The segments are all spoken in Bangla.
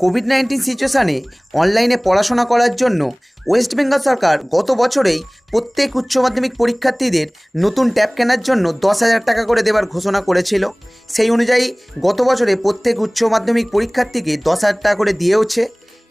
কোভিড নাইন্টিন সিচুয়েশানে অনলাইনে পড়াশোনা করার জন্য ওয়েস্ট বেঙ্গল সরকার গত বছরেই প্রত্যেক উচ্চ মাধ্যমিক পরীক্ষার্থীদের নতুন ট্যাব কেনার জন্য দশ হাজার টাকা করে দেবার ঘোষণা করেছিল। সেই অনুযায়ী গত বছরে প্রত্যেক উচ্চ মাধ্যমিক পরীক্ষার্থীকে দশ হাজার টাকা করে দিয়েওছে।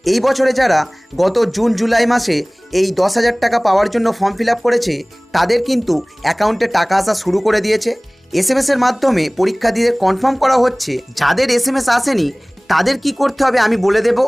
এই বছরে যারা গত জুন জুলাই মাসে এই দশ হাজার টাকা পাওয়ার জন্য ফর্ম ফিল করেছে, তাদের কিন্তু অ্যাকাউন্টে টাকা আসা শুরু করে দিয়েছে। এস এম এসের মাধ্যমে পরীক্ষার্থীদের কনফার্ম করা হচ্ছে, যাদের এস এম এস আসেনি, তাদের কি করতে হবে আমি বলে দেব।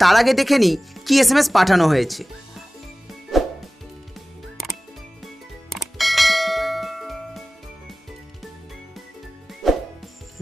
তার আগে দেখে নিই কী এস এম এস পাঠানো হয়েছে।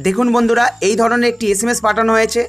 দেখুন বন্ধুরা, এই ধরনের একটি এস এম এস পাঠানো হয়েছে।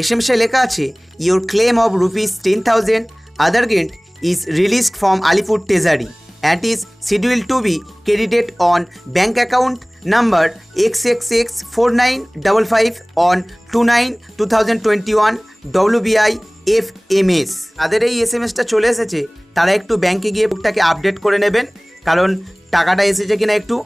এস এম এসে লেখা আছে your claim of rupees ten thousand other gent is released from Alipore treasury and is schedule to be credited on bank account number X X X four nine double five on two nine two thousand twenty one WBI F M S তাদের এই এস এম এসটা চলে এসেছে। তারা একটু ব্যাংকে গিয়ে বুকটাকে আপডেট করে নেবেন। কারণ টাকাটা এসেছে কিনা একটু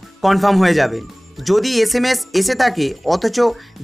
কনফার্ম হয়ে যাবে। যদি এস এম এস এসে থাকে, অথচ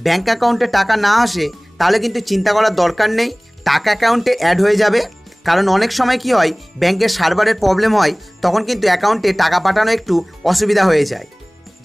ব্যাঙ্ক অ্যাকাউন্টে টাকা না আসে, তাহলে কিন্তু চিন্তা করার দরকার নেই। টাকা অ্যাকাউন্টে অ্যাড হয়ে যাবে। কারণ অনেক সময় কি হয়, ব্যাংকের সার্ভারের প্রবলেম হয়, তখন কিন্তু অ্যাকাউন্টে টাকা পাঠানো একটু অসুবিধা হয়ে যায়।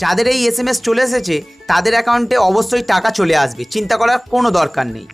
যাদের এই এস চলে এসেছে, তাদের অ্যাকাউন্টে অবশ্যই টাকা চলে আসবে, চিন্তা করার কোনো দরকার নেই।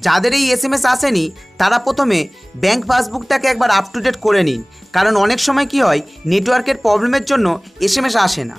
যাদের এই এস আসেনি, তারা প্রথমে ব্যাংক পাসবুকটাকে একবার আপ টু ডেট করে নিন। কারণ অনেক সময় কি হয়, নেটওয়ার্কের প্রবলেমের জন্য এস আসে না।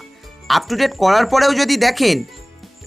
আপ টু ডেট করার পরেও যদি দেখেন,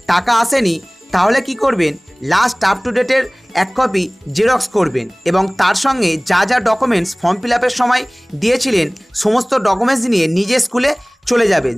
টাকা আসেনি তাহলে কি করবেন? লাস্ট আপ টু ডেটের এক কপি জেরক্স করবেন এবং তার সঙ্গে যা যা ডকুমেন্টস ফর্ম ফিল সময় দিয়েছিলেন, সমস্ত ডকুমেন্টস নিয়ে নিজে স্কুলে চলে যাবেন।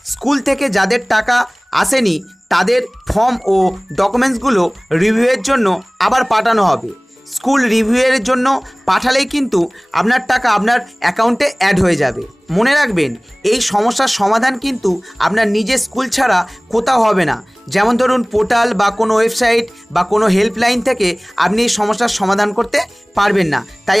স্কুল থেকে যাদের টাকা আসেনি, তাদের ফর্ম ও ডকুমেন্টসগুলো রিভিউয়ের জন্য আবার পাঠানো হবে। স্কুল রিভিউয়ের জন্য পাঠালেই কিন্তু আপনার টাকা আপনার অ্যাকাউন্টে অ্যাড হয়ে যাবে। মনে রাখবেন, এই সমস্যার সমাধান কিন্তু আপনার নিজের স্কুল ছাড়া কোথাও হবে না। যেমন ধরুন, পোর্টাল বা কোনো ওয়েবসাইট বা কোনো হেল্পলাইন থেকে আপনি এই সমস্যার সমাধান করতে পারবেন না। তাই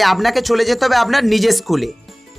আপনাকে চলে যেতে হবে আপনার নিজের স্কুলে।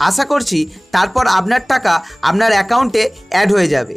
আশা করছি তারপর আপনার টাকা আপনার অ্যাকাউন্টে অ্যাড হয়ে যাবে।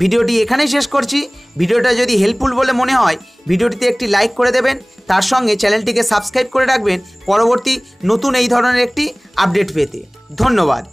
ভিডিওটি এখানেই শেষ করছি। ভিডিওটা যদি হেল্পফুল বলে মনে হয়, ভিডিওটিতে একটি লাইক করে দেবেন, তার সঙ্গে চ্যানেলটিকে সাবস্ক্রাইব করে রাখবেন, পরবর্তী নতুন এই ধরনের একটি আপডেট পেতে। ধন্যবাদ।